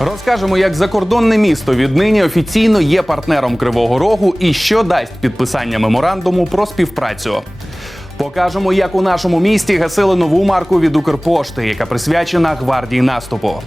Розкажемо, як закордонне місто віднині офіційно є партнером Кривого Рогу і що дасть підписання меморандуму про співпрацю. Покажемо, як у нашому місті гасили нову марку від Укрпошти, яка присвячена гвардії наступу.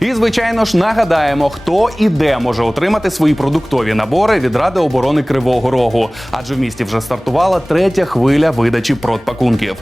І, звичайно ж, нагадаємо, хто і де може отримати свої продуктові набори від Ради оборони Кривого Рогу, адже в місті вже стартувала третя хвиля видачі продпакунків.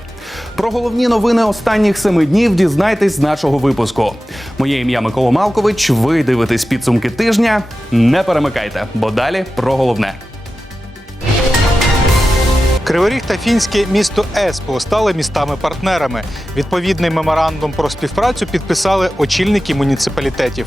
Про головні новини останніх семи днів дізнайтесь з нашого випуску. Моє ім'я Микола Малкович. Ви дивитесь підсумки тижня. Не перемикайте, бо далі про головне. Кривий Ріг та фінське місто Еспо стали містами-партнерами. Відповідний меморандум про співпрацю підписали очільники муніципалітетів.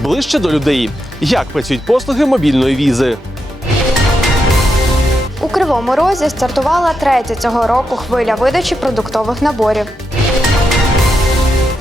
Ближче до людей. Як працюють послуги мобільної візи? У Кривому Розі стартувала третя цього року хвиля видачі продуктових наборів.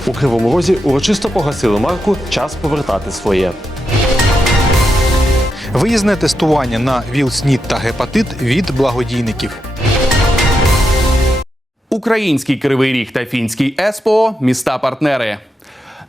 У Кривому Розі урочисто погасили марку Час повертати своє. Виїзне тестування на ВІЛ, СНІД та гепатит від благодійників. Український Кривий Ріг та фінський ЕСПО міста партнери.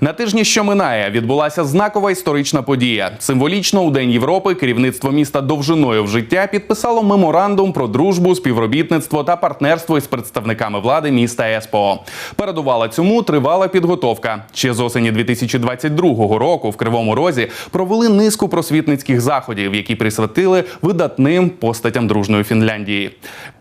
На тижні, що минає, відбулася знакова історична подія. Символічно у День Європи керівництво міста довжиною в життя підписало меморандум про дружбу, співробітництво та партнерство із представниками влади міста ЕСПО. Передувала цьому тривала підготовка. Ще з осені 2022 року в Кривому Розі провели низку просвітницьких заходів, які присвятили видатним постатям дружної Фінляндії.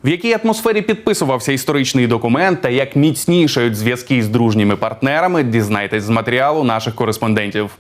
В якій атмосфері підписувався історичний документ та як міцнішають зв'язки з дружніми партнерами, дізнайтесь з матеріалу наших кореспондентів.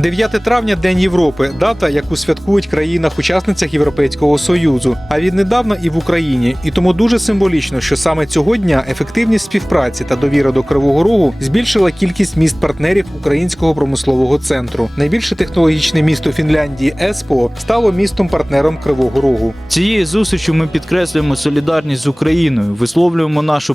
9 травня День Європи дата, яку святкують країнах-учасницях Європейського Союзу, а віднедавна і в Україні. І тому дуже символічно, що саме цього дня ефективність співпраці та довіра до Кривого Рогу збільшила кількість міст-партнерів Українського промислового центру. Найбільше технологічне місто Фінляндії ЕСПО стало містом-партнером Кривого Рогу. Цією зустрічю ми підкреслюємо солідарність з Україною, висловлюємо нашу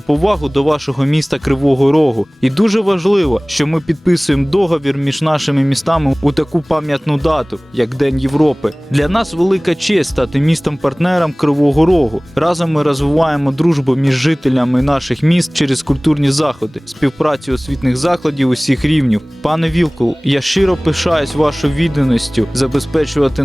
повагу до вашого міста Кривого Рогу. І дуже важливо, що ми підписуємо договір між нашими містами у таку пам'ятну дату, як День Європи. Для нас велика честь стати містом-партнером Кривого Рогу. Разом ми розвиваємо дружбу між жителями наших міст через культурні заходи, співпрацю освітних закладів усіх рівнів. Пане Вілкул, я щиро пишаюсь вашою відданістю забезпечувати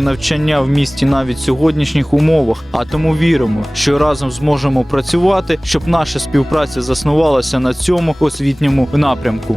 навчання в місті навіть в сьогоднішніх умовах, а тому віримо, що разом зможемо працювати, щоб наша співпраця заснувалася на цьому освітньому напрямку.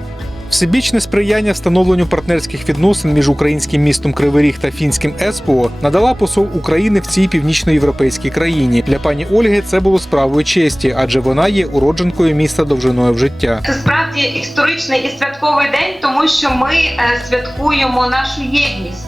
Всебічне сприяння встановленню партнерських відносин між українським містом Кривий Ріг та фінським ЕСПО надала посол України в цій північноєвропейській країні. Для пані Ольги це було справою честі, адже вона є уродженкою міста довжиною в життя. Це справді історичний і святковий день, тому що ми е, святкуємо нашу єдність.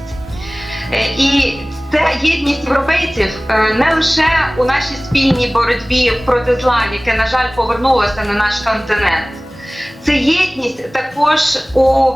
Е, І ця єдність європейців е, не лише у нашій спільній боротьбі проти зла, яке, на жаль, повернулося на наш континент. Це єдність також у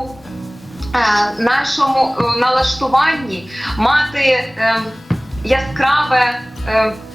е, нашому е, налаштуванні мати е, яскраве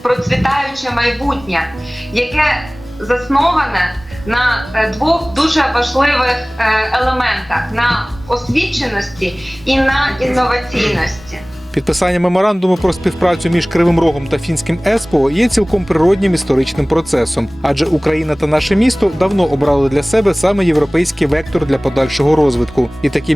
процвітаюче майбутнє, яке засноване на двох дуже важливих елементах: на освіченості і на інноваційності. Підписання меморандуму про співпрацю між Кривим Рогом та фінським ЕСПО є цілком природнім історичним процесом, адже Україна та наше місто давно обрали для себе саме європейський вектор для подальшого розвитку, і такі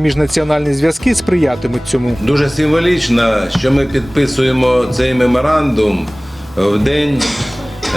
міжнаціональні зв'язки сприятимуть цьому. Дуже символічно, що ми підписуємо цей меморандум в День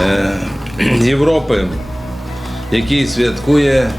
е, Європи, який святкує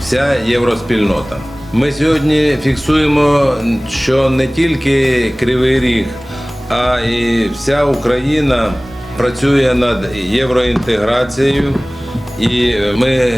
вся євроспільнота. Ми сьогодні фіксуємо, що не тільки Кривий Ріг, а і вся Україна працює над євроінтеграцією, і ми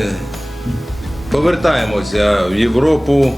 повертаємося в Європу,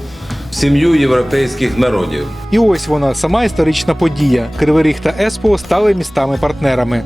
сім'ю європейських народів. І ось вона сама історична подія. Кривий Ріг та ЕСПО стали містами-партнерами.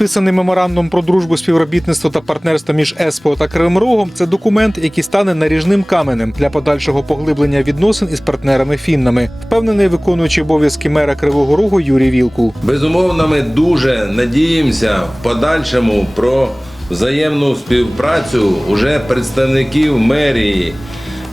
Підписаний меморандум про дружбу, співробітництво та партнерство між ЕСПО та Кривим Рогом це документ, який стане наріжним каменем для подальшого поглиблення відносин із партнерами фіннами, впевнений виконуючий обов'язки мера Кривого Рогу Юрій Вілкул. Безумовно, ми дуже надіємося в подальшому про взаємну співпрацю уже представників мерії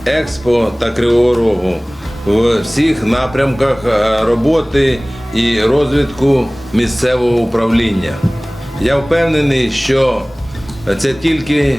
Експо та Кривого Рогу в всіх напрямках е, роботи і розвитку місцевого управління. Я впевнений, що це тільки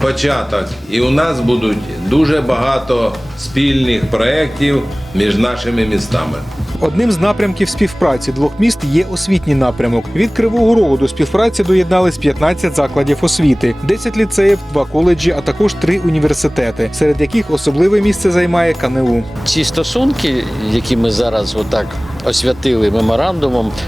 початок, і у нас будуть дуже багато спільних проєктів між нашими містами. Одним з напрямків співпраці двох міст є освітній напрямок. Від Кривого Рогу до співпраці доєднались 15 закладів освіти, 10 ліцеїв, 2 коледжі, а також 3 університети, серед яких особливе місце займає КНУ. Ці стосунки, які ми зараз отак освятили меморандумом,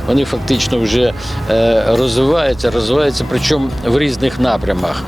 вони фактично вже е, розвиваються, розвиваються, причому в різних напрямах.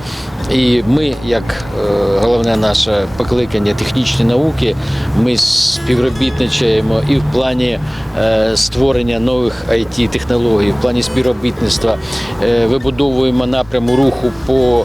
І ми, як е, головне наше покликання технічні науки, ми співробітничаємо і в плані е, створення нових it технологій, в плані співробітництва, е, вибудовуємо напряму руху по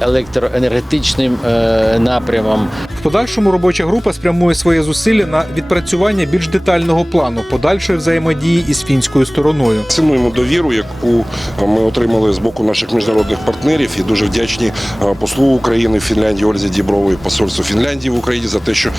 електроенергетичним е, напрямам. В подальшому робоча група спрямує своє зусилля на відпрацювання більш детального плану подальшої взаємодії із фінською стороною. Цінуємо довіру, яку ми отримали з боку наших міжнародних партнерів, і дуже вдячні е, послу України в Фінляндії Ользі Дібрової, посольству Фінляндії в Україні за те, що е,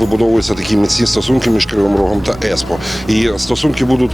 вибудовуються такі міцні стосунки між Кривим Рогом та ЕСПО. І стосунки будуть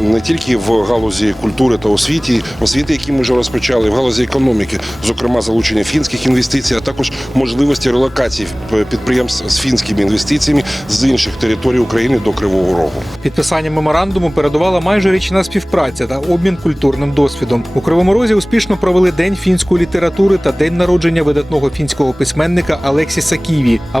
не тільки в галузі культури та освіті, освіти, які ми вже розпочали, в галузі економіки, зокрема залучення фінських інвестицій, а також можливості релокації підприємств з фінськими інвестиціями з інших територій України до Кривого Рогу. Підписання меморандуму передувала майже річна співпраця та обмін культурним досвідом. У Кривому Розі успішно провели День фінської літератури та день народження видатного фінського письменника Алексіса Ківі. А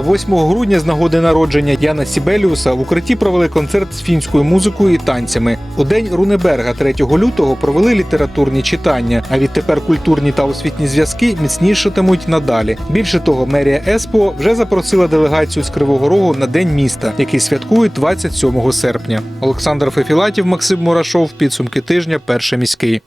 8 грудня з нагоди народження Яна Сібеліуса в укритті провели концерт з фінською музикою і танцями. У день Рунеберга 3 лютого провели літературні читання. А відтепер культурні та освітні зв'язки міцнішатимуть надалі. Більше того, мерія Еспо вже запросила делегацію з Кривого Рогу на день міста, який святкують 27 серпня. Олександр Фефілатів, Максим Мурашов. Підсумки тижня. Перший міський.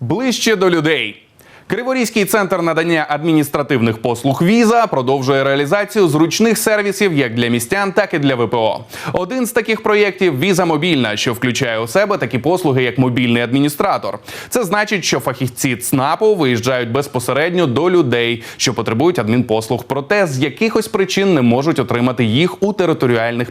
Ближче до людей. Криворізький центр надання адміністративних послуг віза продовжує реалізацію зручних сервісів як для містян, так і для ВПО. Один з таких проєктів віза мобільна, що включає у себе такі послуги, як мобільний адміністратор. Це значить, що фахівці ЦНАПу виїжджають безпосередньо до людей, що потребують адмінпослуг, проте з якихось причин не можуть отримати їх у територіальних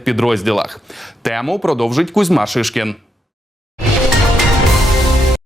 підрозділах. Тему продовжить Кузьма Шишкін.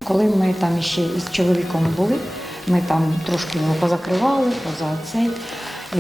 Коли ми там ще із чоловіком були, ми там трошки його позакривали, поза цей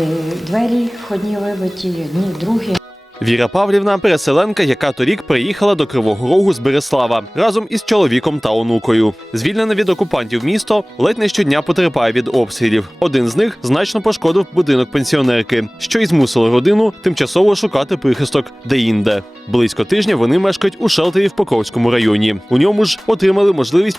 е, двері входні вибиті, одні, другі. Віра Павлівна переселенка, яка торік приїхала до Кривого Рогу з Береслава разом із чоловіком та онукою. Звільнене від окупантів місто ледь не щодня потерпає від обстрілів. Один з них значно пошкодив будинок пенсіонерки, що й змусило родину тимчасово шукати прихисток де-інде. Близько тижня вони мешкають у шелтері в Покровському районі. У ньому ж отримали можливість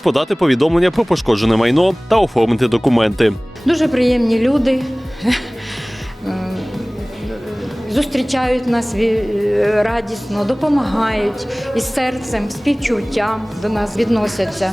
подати повідомлення про пошкоджене майно та оформити документи. Дуже приємні люди. Зустрічають нас радісно, допомагають із серцем, співчуттям до нас відносяться.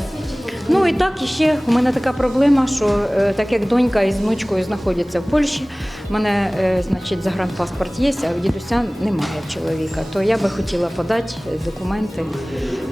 Ну і так ще у мене така проблема, що е, так як донька із внучкою знаходяться в Польщі, у мене е, значить загранпаспорт є, а в дідуся немає чоловіка, то я би хотіла подати е, документи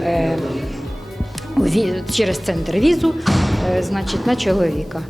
е, через центр візу, е, значить, на чоловіка.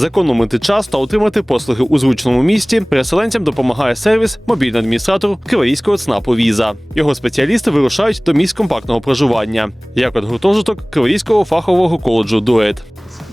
Зекономити час та отримати послуги у зручному місті переселенцям допомагає сервіс мобільний адміністратор Криворізького ЦНАПу Віза. Його спеціалісти вирушають до місць компактного проживання, як от гуртожиток Криворізького фахового коледжу Дует.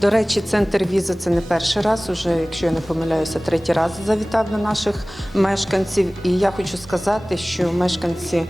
До речі, центр віза це не перший раз, уже, якщо я не помиляюся, третій раз завітав до наших мешканців. І я хочу сказати, що мешканці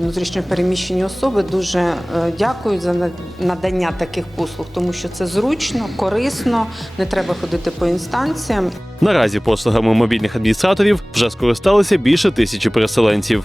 внутрішньопереміщені особи дуже е, дякують за на- надання таких послуг, тому що це зручно, корисно, не треба ходити по інстанціям. Наразі послугами мобільних адміністраторів вже скористалися більше тисячі переселенців.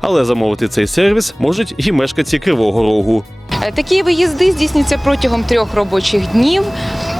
Але замовити цей сервіс можуть і мешканці Кривого Рогу. Е, Такі виїзди здійснюються протягом трьох робочих днів.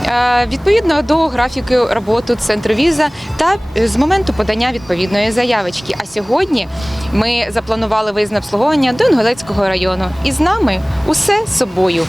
е, Відповідно до графіку роботи центру віза та е, з моменту подання відповідної заявочки. А сьогодні ми запланували виїзд на обслуговування до Інгулецького району. І з нами усе з собою.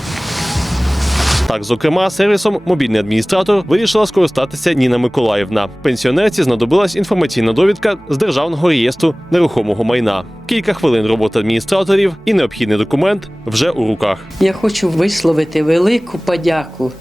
Так, зокрема, сервісом мобільний адміністратор вирішила скористатися Ніна Миколаївна. Пенсіонерці знадобилась інформаційна довідка з державного реєстру нерухомого майна. Кілька хвилин роботи адміністраторів і необхідний документ вже у руках. Я хочу висловити велику подяку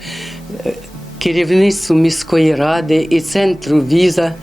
е, керівництву міської ради і центру віза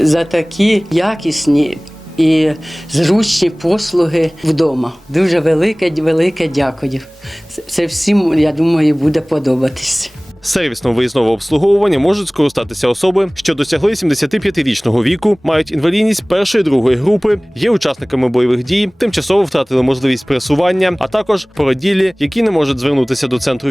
за такі якісні і зручні послуги вдома. Дуже велике, велике дякую. Це- всім, я думаю, буде подобатись. Сервісного виїзного обслуговування можуть скористатися особи, що досягли 75-річного віку, мають інвалідність першої другої групи, є учасниками бойових дій, тимчасово втратили можливість пересування, а також породілі, які не можуть звернутися до центру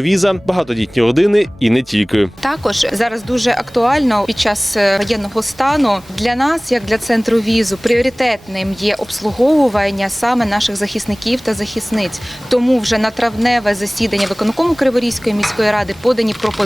віза, багатодітні родини і не тільки. Також зараз дуже актуально під час е, воєнного стану для нас, як для центру візу, пріоритетним є обслуговування саме наших захисників та захисниць. Тому вже на травневе засідання виконкому Криворізької міської ради подані пропозиції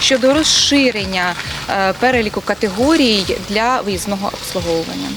щодо розширення е, переліку категорій для виїзного обслуговування.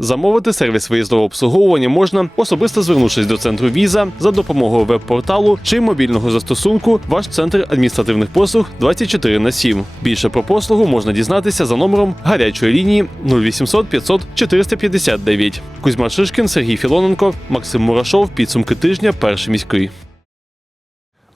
Замовити сервіс виїзного обслуговування можна, особисто звернувшись до центру віза за допомогою веб-порталу чи мобільного застосунку Ваш центр адміністративних послуг 24 на 7. Більше про послугу можна дізнатися за номером гарячої лінії 0800 500 459. Кузьма Шишкін, Сергій Філоненко, Максим Мурашов. Підсумки тижня. Перший міський.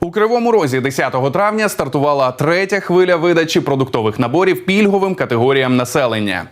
У Кривому Розі 10 травня стартувала третя хвиля видачі продуктових наборів пільговим категоріям населення.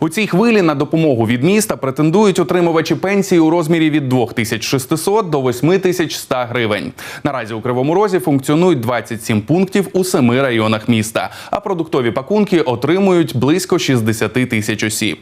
У цій хвилі на допомогу від міста претендують отримувачі пенсії у розмірі від 2600 до 8100 гривень. Наразі у Кривому Розі функціонують 27 пунктів у семи районах міста, а продуктові пакунки отримують близько 60 тисяч осіб.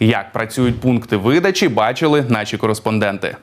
Як працюють пункти видачі, бачили наші кореспонденти.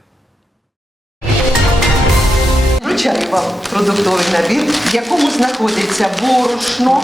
Вам продуктовий набір, в якому знаходиться борошно,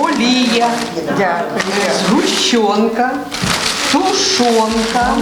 олія, згущенка, тушонка,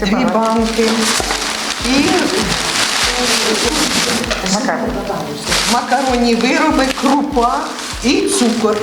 дві банки і макаронні вироби, крупа і цукор.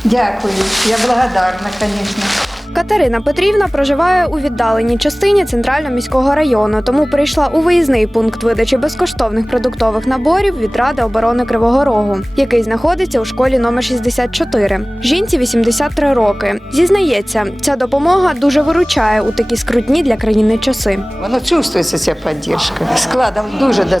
Дякую, я благодарна, звісно. Катерина Петрівна проживає у віддаленій частині центрального міського району, тому прийшла у виїзний пункт видачі безкоштовних продуктових наборів від Ради оборони Кривого Рогу, який знаходиться у школі номер 64. Жінці 83 роки. Зізнається, ця допомога дуже виручає у такі скрутні для країни часи. Воно чувствується ця підтримка. Складом дуже до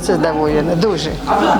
це задоволена, дуже,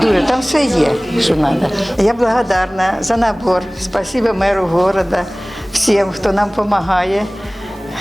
дуже. Там все є, що треба. Я благодарна за набор. Спасибо меру города, всім, хто нам допомагає.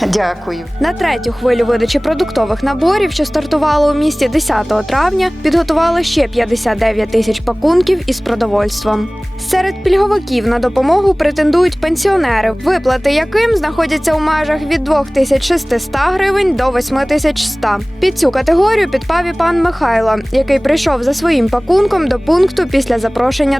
Дякую. На третю хвилю видачі продуктових наборів, що стартувала у місті 10 травня, підготували ще 59 тисяч пакунків із продовольством. Серед пільговиків на допомогу претендують пенсіонери, виплати яким знаходяться у межах від 2600 гривень до 8100. Під цю категорію підпав і пан Михайло, який прийшов за своїм пакунком до пункту після запрошення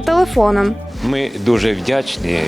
телефоном. Ми дуже вдячні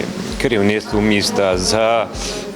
керівництву міста за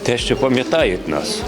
те, що пам'ятають нас,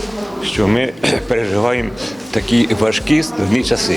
що ми переживаємо такі важкі складні часи.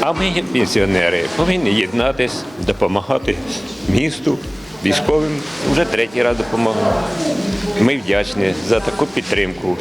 А ми, пенсіонери, повинні єднатись, допомагати місту, військовим. Вже третій раз допомагаємо. Ми вдячні за таку підтримку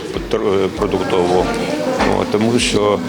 продуктову, тому що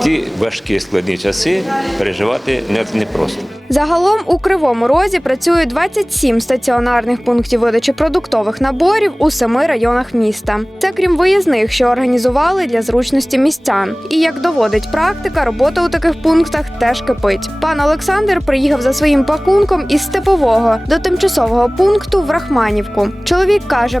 ті важкі складні часи переживати не- непросто. Загалом у Кривому Розі працює 27 стаціонарних пунктів видачі продуктових наборів у семи районах міста. Це крім виїзних, що організували для зручності містян. І як доводить практика, робота у таких пунктах теж кипить. Пан Олександр приїхав за своїм пакунком із степового до тимчасового пункту в Рахманівку. Чоловік каже,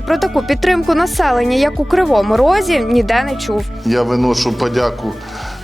про таку підтримку населення, як у Кривому Розі, ніде не чув. Я виношу подяку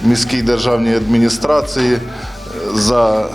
міській державній адміністрації е, за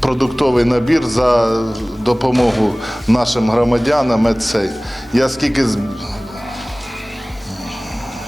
продуктовий набір, за допомогу нашим громадянам. Цей. Я скільки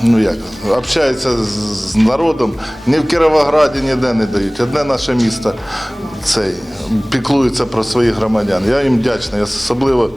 ну як, общаюся з, з народом, ні в Кіровограді ніде не дають. Одне наше місто цей, піклується про своїх громадян. Я їм вдячний, особливо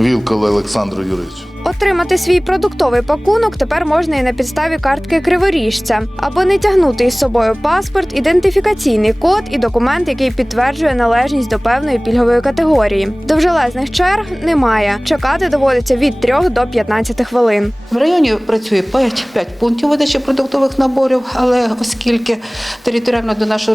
Вілколу Олександру Юрійовичу. Отримати свій продуктовий пакунок тепер можна і на підставі картки криворіжця, аби не тягнути із собою паспорт, ідентифікаційний код і документ, який підтверджує належність до певної пільгової категорії. Довжелезних черг немає. Чекати доводиться від 3 до 15 хвилин. В районі працює 5, 5 пунктів видачі продуктових наборів, але оскільки територіально до нашого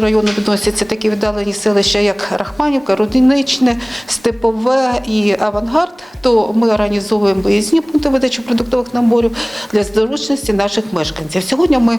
району відносяться такі віддалені селища, як Рахманівка, Рудиничне, Степове і Авангард, то ми організовуємо виїзні пункти видачі продуктових наборів для зручності наших мешканців. Сьогодні ми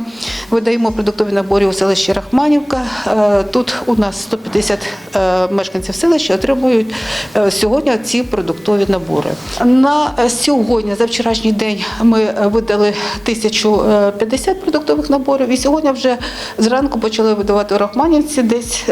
видаємо продуктові набори у селищі Рахманівка. Е, Тут у нас 150 е, мешканців селища отримують е, сьогодні ці продуктові набори. На сьогодні, за вчорашній день, ми видали 1050 продуктових наборів, і сьогодні вже зранку почали видавати у Рахманівці десь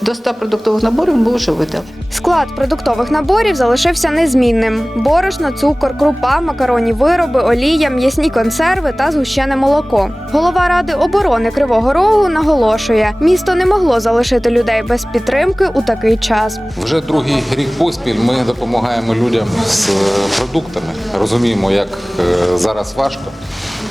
до 100 продуктових наборів ми вже видали. Склад продуктових наборів залишився незмінним: борошно, цукор, крупа, макаронні вироби, олія, м'ясні консерви та згущене молоко. Голова ради оборони Кривого Рогу наголошує, місто не могло залишити людей без підтримки у такий час. Вже другий рік поспіль ми допомагаємо людям з е, продуктами. Розуміємо, як е, зараз важко.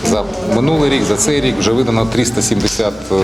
За минулий рік, за цей рік вже видано 370 е,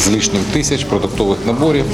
з лишнім тисяч продуктових наборів.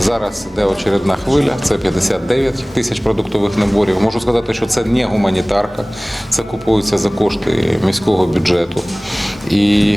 Зараз йде очередна хвиля, це 59 тисяч продуктових наборів. Можу сказати, що це не гуманітарка, це купується за кошти міського бюджету. І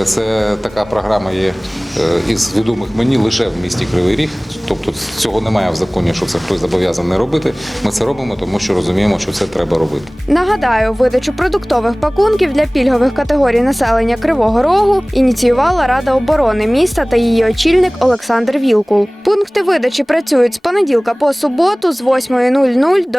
е, це така програма є е, із відомих мені лише в місті Кривий Ріг. Тобто цього немає в законі, що це хтось зобов'язаний робити. Ми це робимо, тому що розуміємо, що це треба робити. Нагадаю, видачу продуктових пакунків для пільгових категорій населення Кривого Рогу ініціювала Рада оборони міста та її очільник Олександр Вілкул. Пункти видачі працюють з понеділка по суботу з 8.00 до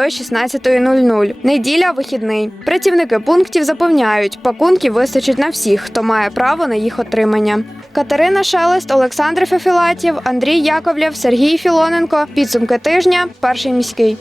16.00. Неділя вихідний. Працівники пунктів запевняють, пакунків вистачить на всіх, хто має право на їх отримання. Катерина Шелест, Олександр Фефілатів, Андрій Яковлєв, Сергій Філоненко. Підсумки тижня. Перший міський.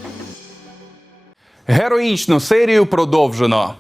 Героїчну серію продовжено.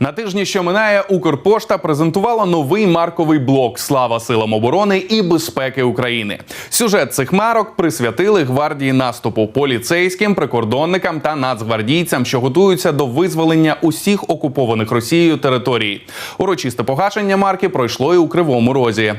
На тижні, що минає, Укрпошта презентувала новий марковий блок Слава силам оборони і безпеки України. Сюжет цих марок присвятили гвардії наступу поліцейським, прикордонникам та нацгвардійцям, що готуються до визволення усіх окупованих Росією територій. Урочисте погашення марки пройшло і у Кривому Розі.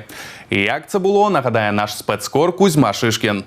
Як це було, нагадає наш спецкор Кузьма Шишкін.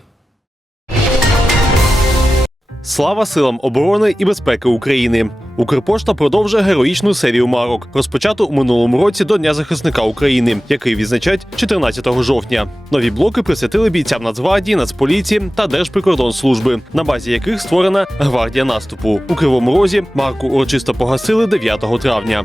Слава силам оборони і безпеки України. Укрпошта продовжує героїчну серію марок, розпочату у минулому році до Дня захисника України, який відзначать 14 жовтня. Нові блоки присвятили бійцям Нацгвардії, Нацполіції та Держприкордонслужби, на базі яких створена гвардія наступу. У Кривому Розі марку урочисто погасили 9 травня.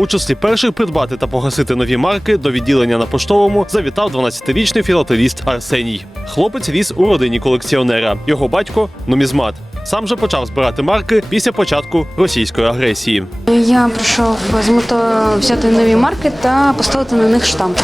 У числі перших придбати та погасити нові марки до відділення на поштовому завітав 12-річний філателіст Арсеній. Хлопець ріс у родині колекціонера. Його батько нумізмат. Сам же почав збирати марки після початку російської агресії. Я прийшов з метою взяти нові марки та поставити на них штамп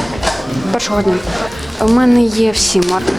першого дня. У мене є всі марки.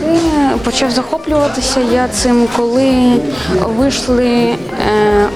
Почав захоплюватися я цим, коли вийшли е,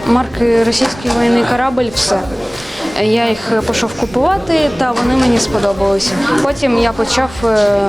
марки російський воєнний корабль. Все. Я їх пішов купувати, та вони мені сподобалися. Потім я почав е,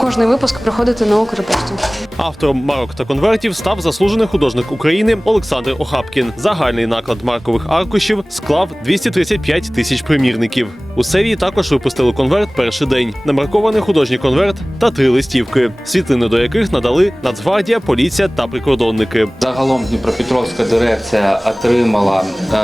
кожний випуск приходити на Укрпошту. Автором марок та конвертів став заслужений художник України Олександр Охапкін. Загальний наклад маркових аркушів склав 235 тисяч примірників. У серії також випустили конверт перший день, намаркований художній конверт та три листівки, світлини до яких надали Нацгвардія, поліція та прикордонники. Загалом Дніпропетровська дирекція отримала е,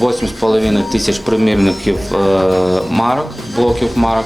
8,5 тисяч примірників е, марок, блоків марок,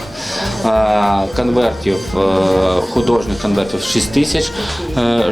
е, конвертів, е, художніх конвертів 6 тисяч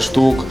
штук.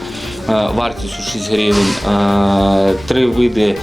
Вартістю 6 гривень, три види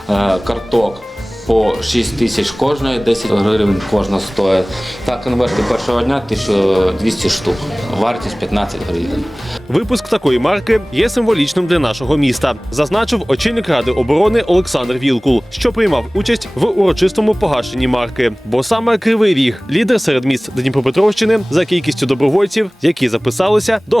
карток по 6 тисяч кожної, 10 гривень кожна стоїть. Та конверти першого дня 1200 штук, вартість 15 гривень. Випуск такої марки є символічним для нашого міста, зазначив очільник ради оборони Олександр Вілкул, що приймав участь в урочистому погашенні марки. Бо саме Кривий Ріг лідер серед міст Дніпропетровщини за кількістю добровольців, які записалися до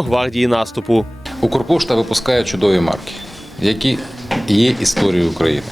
гвардії наступу. Укрпошта випускає чудові марки, які є історією України.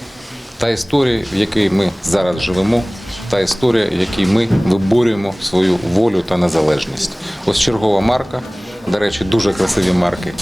Та історія, в якій ми зараз живемо, та історія, в якій ми виборюємо свою волю та незалежність. Ось чергова марка, до речі, дуже красиві марки,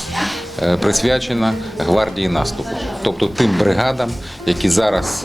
е, присвячена гвардії наступу, тобто тим бригадам, які зараз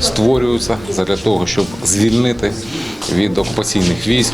створюються для того, щоб звільнити від окупаційних військ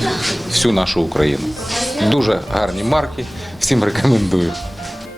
всю нашу Україну. Дуже гарні марки, всім рекомендую.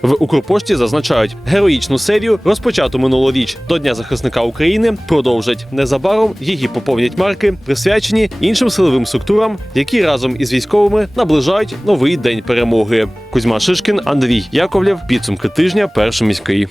В Укрпошті зазначають, героїчну серію, розпочату минулоріч до Дня захисника України, продовжать незабаром. Її поповнять марки, присвячені іншим силовим структурам, які разом із військовими наближають новий день перемоги. Кузьма Шишкін, Андрій Яковлєв. Підсумки тижня. Перший міський.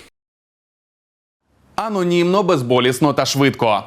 Анонімно, безболісно та швидко.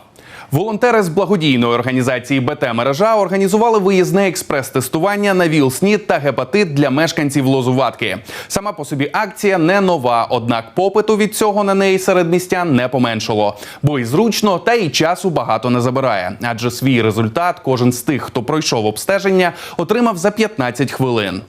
Волонтери з благодійної організації БТ мережа організували виїзне експрес-тестування на ВІЛ-СНІД та гепатит для мешканців Лозуватки. Сама по собі акція не нова, однак попиту від цього на неї серед містян не поменшало, бо і зручно, та і часу багато не забирає. Адже свій результат кожен з тих, хто пройшов обстеження, отримав за 15 хвилин.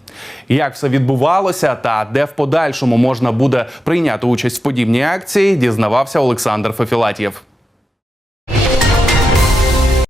Як все відбувалося та де в подальшому можна буде прийняти участь в подібній акції, дізнавався Олександр Фефілатєв.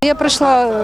Я прийшла е,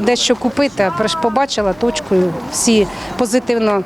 дещо купити, побачила точкою, всі позитивно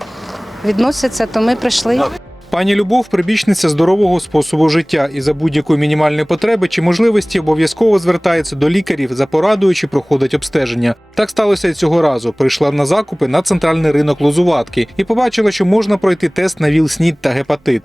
відносяться, то ми прийшли. Пані Любов прибічниця здорового способу життя і за будь-якої мінімальної потреби чи можливості обов'язково звертається до лікарів за порадою чи проходить обстеження. Так сталося і цього разу. Прийшла на закупи на центральний ринок Лозуватки і побачила, що можна пройти тест на ВІЛ-СНІД та гепатит.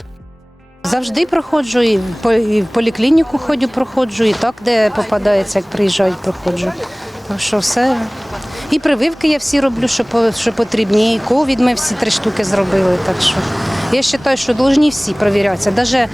Завжди проходжу, і в, поліклініку ходю, проходжу, і так, де попадається, як приїжджають, проходжу. Так що все. І прививки я всі роблю, що потрібні. І ковід ми всі три штуки зробили. Так що я вважаю, що повинні всі перевірятися. Навіть е,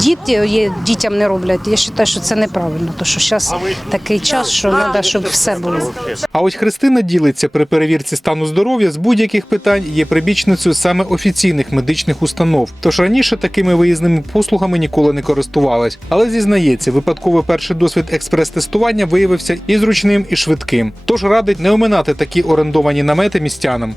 діти є, дітям не роблять. Я вважаю, що це неправильно, тому що зараз такий час, що треба, щоб все було. А ось Христина ділиться при перевірці стану здоров'я з будь-яких питань є прибічницею саме офіційних медичних установ. Тож раніше такими виїзними послугами ніколи не користувалась. Але зізнається, випадковий перший досвід експрес-тестування виявився і зручним, і швидким. Тож радить не оминати такі орендовані намети містянам.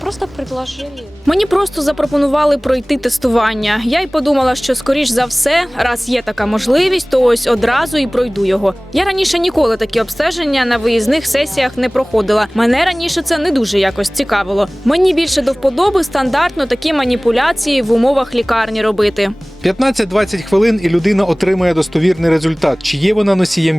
Просто предложили. Мені просто запропонували пройти тестування. Я й подумала, що скоріш за все, раз є така можливість, то ось одразу і пройду його. Я раніше ніколи такі обстеження на виїзних сесіях не проходила. Мене раніше це не дуже якось цікавило. Мені більше до вподоби стандартно такі маніпуляції в умовах лікарні робити. 15-20 хвилин і людина отримає достовірний результат, чи є вона носієм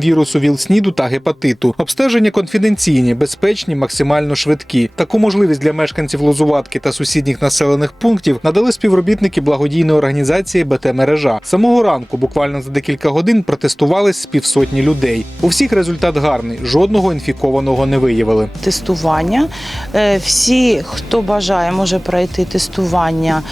вірусу ВІЛ-СНІДу та гепатиту. Обстеження конфіденційні, безпечні, максимально швидкі. Таку можливість для мешканців Лозуватки та сусідніх населених пунктів надали співробітники благодійної організації БТ мережа. Самого ранку, буквально за декілька годин, протестувались з півсотні людей. У всіх результат гарний, жодного інфікованого не виявили. тестування. Е, Всі, хто бажає, може пройти тестування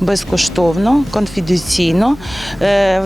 безкоштовно, конфіденційно. Е,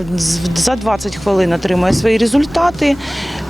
За 20 хвилин отримує свої результати.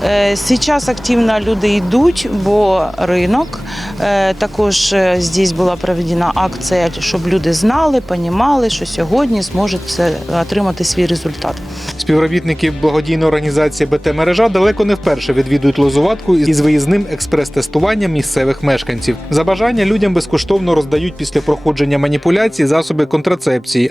Е, Зараз активно люди йдуть, бо ринок. Е, Також е, здесь була проведена акція, щоб люди знали, розуміли, що сьогодні зможуть отримати свій результат. Співробітники благодійної організації БТ мережа далеко не вперше відвідують лозуватку із виїзним експрес-тестуванням місцевих мешканців. За бажання людям безкоштовно роздають після проходження маніпуляцій засоби контрацепції,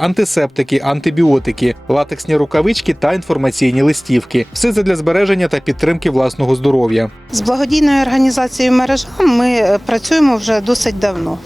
антисептики, антибіотики, латексні рукавички та інформаційні листівки. Все це для збереження та підтримки власного здоров'я. З благодійною організацією мережа ми е, працюємо вже досить давно.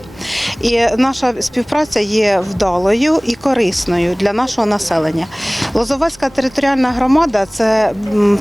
І наша співпраця є вдалою і корисною для нашого населення. Лозовецька територіальна громада це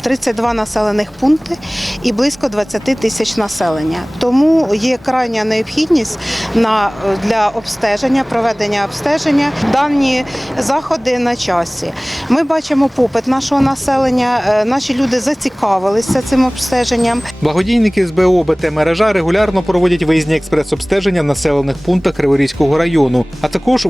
32 населених пункти і близько 20 тисяч населення. Тому є крайня необхідність на, для обстеження, проведення обстеження. Дані заходи на часі. Ми бачимо попит нашого населення. е, Наші люди зацікавилися цим обстеженням. Благодійники БО БТ мережа регулярно проводять виїзні експрес-обстеження в населених пунктах Криворізького району, а також в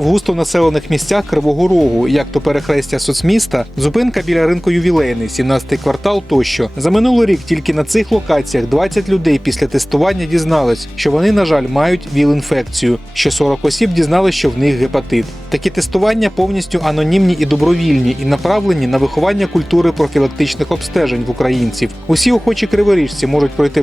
густонаселених місцях Кривого Рогу, як то перехрестя соцміста, зупинка біля ринку ювілейний, 17-й квартал тощо. За минулий рік тільки на цих локаціях 20 людей після тестування дізнались, що вони, на жаль, мають ВІЛ-інфекцію. Ще 40 осіб дізнались, що в них гепатит. Такі тестування повністю анонімні і добровільні і направлені на виховання культури профілактичних обстежень в українців. Усі охочі криворіжці можуть пройти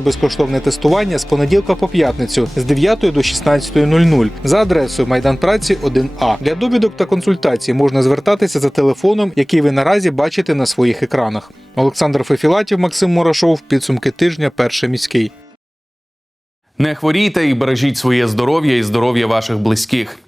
безкоштовне тестування з понеділка по п'ятницю з 9 до 16.00 за адресою Майдан Праці 1А. Для довідок та консультацій можна звертатися за телефоном, який ви наразі бачите на своїх екранах. Олександр Фефілатів, Максим Мурашов. Підсумки тижня. Перший міський. Не хворійте і бережіть своє здоров'я і здоров'я ваших близьких.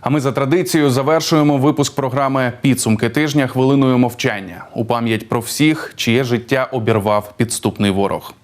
А ми за традицією завершуємо випуск програми Підсумки тижня хвилиною мовчання у пам'ять про всіх, чиє життя обірвав підступний ворог.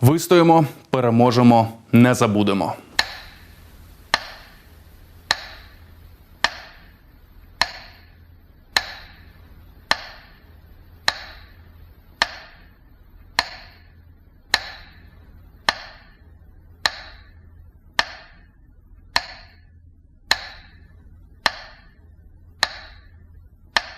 Вистоїмо, переможемо, не забудемо.